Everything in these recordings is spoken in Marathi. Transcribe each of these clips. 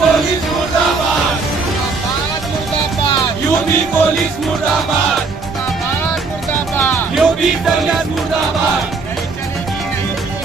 पोलीस मुर्दाबाद. यूपी पोलीस मुर्दाबाद. मुर्दाबाद. यूपी पोलीस मुर्दाबाद.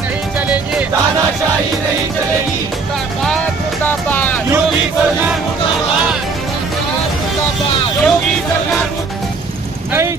नहीं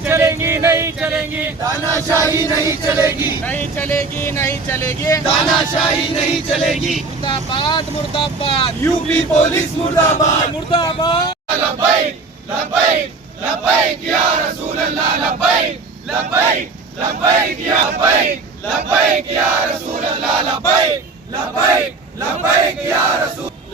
चलेगी नहीं चलेगी। तानाशाही नहीं चलेगी। नहीं चलेगी नहीं चलेगी। तानाशाही नहीं चलेगी। मुर्दाबाद मुर्दाबाद। यूपी पुलिस मुर्दाबाद। मुर्दाबाद। लब्बैक लब्बैक लब्बैक या रसूल अल्लाह लब्बैक लब्बैक लब्बैक या लब्बैक लब्बैक या रसूल अल्लाह लब्बैक लब्बैक लब्बैक या रसूल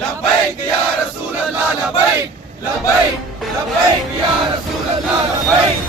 लब्बैक या रसूल अल्लाह लब्बैक लब्बैक लब्बैक या रसूल अल्लाह लब्बैक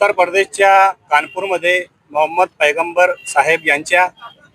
उत्तर प्रदेशच्या कानपूरमध्ये मोहम्मद पैगंबर साहेब यांच्या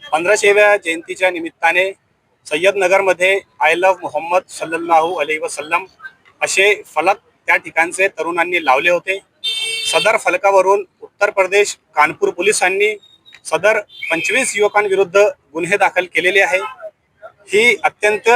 पंधराशेव्या जयंतीच्या निमित्ताने सय्यदनगरमध्ये आय लव्ह मोहम्मद सल्लल्लाहू अली वसल्लम असे फलक त्या ठिकाणचे तरुणांनी लावले होते. सदर फलकावरून उत्तर प्रदेश कानपूर पोलिसांनी सदर पंचवीस युवकांविरुद्ध गुन्हे दाखल केलेले आहे. ही अत्यंत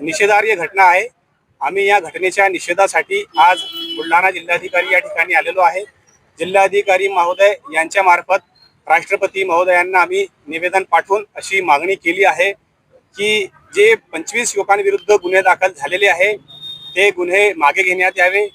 निषेधार्य घटना आहे. आम्ही या घटनेच्या निषेधासाठी आज बुलढाणा जिल्हाधिकारी या ठिकाणी आलेलो आहे. जिल्हाधिकारी महोदय यांच्या मार्फत राष्ट्रपती महोदयांना आम्ही निवेदन पाठवून अशी मागणी केली आहे की जे पंचवीस युवकांविरुद्ध गुन्हे दाखल झालेले आहे ते गुन्हे मागे घेण्यात यावे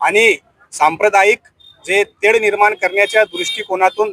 आणि सांप्रदायिक जे तेढ निर्माण करण्याच्या दृष्टिकोनातून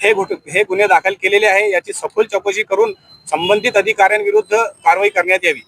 हे गुट हे गुन्हे दाखल केलेले आहे याची सखोल चौकशी करून संबंधित अधिकाऱ्यांविरुद्ध कारवाई करण्यात यावी.